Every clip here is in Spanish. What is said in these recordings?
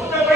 Otra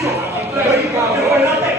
pero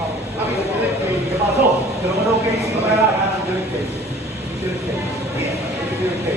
¿Qué pasó? Yo no que da la gana. Yo le dije, yo le dije, mira, yo le dije.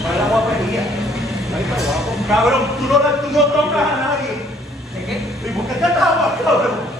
¿Cuál es la guapería? Cabrón, tú no, tú no tocas a nadie. ¿Y por qué te cabrón?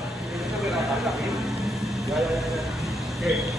¿Qué?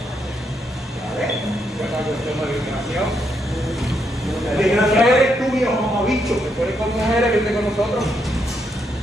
Tú, mío, como bicho. con mujeres, viste con nosotros.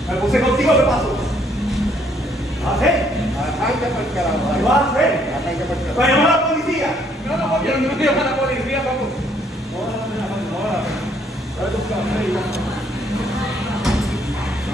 Me puse contigo, ¿qué pasó? ¿Vas a hacer? Arranca para el carajo. ¿Qué vas a hacer? Arranca para el carajo. ¿Para llamar a la policía? No, no, yo no me la policía, vamos.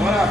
Ahora,